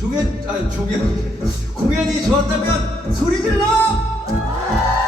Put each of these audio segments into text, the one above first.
종연, 아, 종연. 공연이 좋았다면 소리 질러!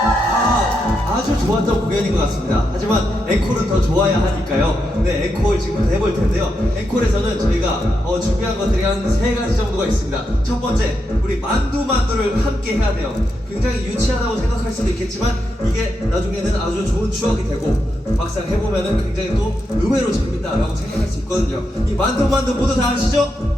아, 아주 좋았던 공연인 것 같습니다. 하지만 앵콜은 더 좋아야 하니까요. 네, 앵콜 지금부터 해볼 텐데요. 앵콜에서는 저희가 어, 준비한 것들이 한 세 가지 정도가 있습니다. 첫 번째, 우리 만두 만두를 함께 해야 돼요. 굉장히 유치하다고 생각할 수도 있겠지만 이게 나중에는 아주 좋은 추억이 되고 막상 해보면은 굉장히 또 의외로 재밌다라고 생각할 수 있거든요. 이 만두 만두 모두 다 아시죠?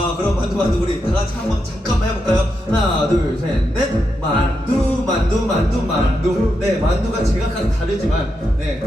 아 그럼 만두 만두 우리 다 같이 한번 잠깐만 해볼까요? 하나 둘 셋 넷 만두 만두 만두 만두 네 만두가 제각각 다르지만 네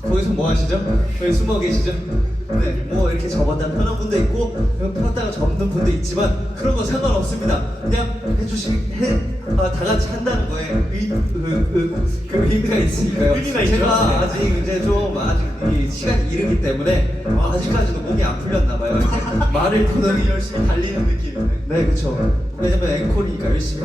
거기서 뭐 하시죠? 거기 숨어 계시죠? 네 뭐 이렇게 접었다 펴는 분도 있고 폈다가 접는 분도 있지만 그런 거 상관없습니다 그냥 해주시 해 다 같이 한다는 거에 의, 그, 그, 그 의미가 있으니까요 의미가 있죠. 제가 네. 아직 이제 좀 아직 이 시간이 이르기 때문에 아직까지도 몸이 안 풀렸나 봐요 말을 굉장히 열심히 달리는 느낌이네. 네, 그렇죠. 왜냐면 앵콜이니까 열심히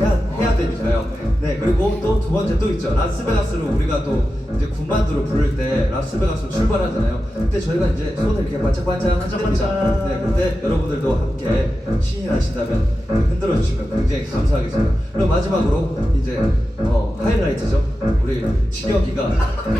해야, 해야 되니까요. 네, 그리고 또 두 번째 또 있죠. 라스베가스로 우리가 또 이제 군만두를 부를 때 라스베가스로 출발하잖아요. 그때 저희가 이제 손을 이렇게 반짝반짝 흔듭니다. 네, 그때 여러분들도 함께 신이 나신다면 흔들어 주시면 굉장히 감사하겠습니다. 그럼 마지막 으로 이제 어, 하이라이트죠. 우리 진혁이가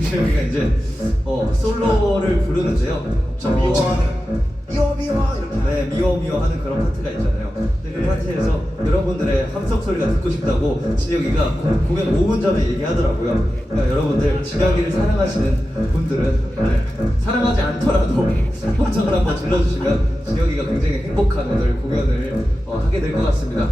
진혁이가 이제 어, 솔로를 부르는데요. 저 어, 미워하는 미워 미워 이렇게. 네, 미워 미워 하는 그런 파트가 있잖아요. 근데 그 네. 파트에서 여러분들의 함성 소리가 듣고 싶다고 진혁이가 고- 공연 5분 전에 얘기하더라고요. 그러니까 여러분들 진혁이를 사랑하시는 분들은 네, 사랑하지 않더라도 함성을 한번 질러주시면 진혁이가 굉장히 행복한 오늘 공연을 어, 하게 될 것 같습니다.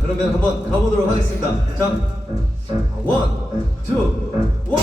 그러면 한번 가보도록 하겠습니다. 자, 원, 투, 원,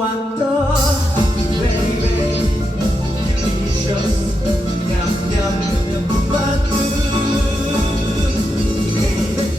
왔다 baby delicious 냠냠냠 만두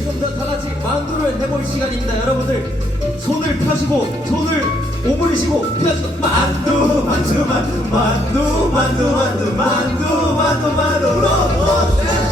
그럼 다- 다 같이 만두를 해볼 시간입니다 여러분들 손을 펴시고 손을 오므리시고 펴시고 만두 만두 만두 만두 만두 만두 만두 만두 만두 라스베가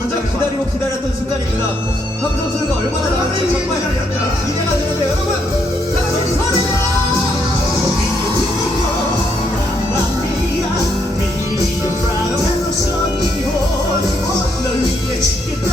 가 가장 기다리고 기다렸던 순간입니다 함성 소리가 얼마나 나올지 정말 기대가 되는데 여러분 다 같이 소리 질러!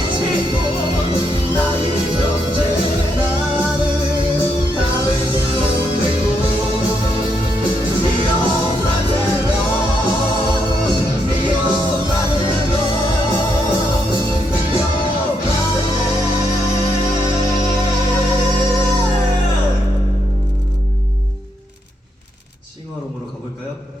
싱어롱으로 가볼까요?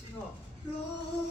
싱어 롱.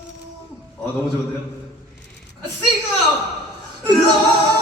아 너무 좋은데요? 싱어 롱.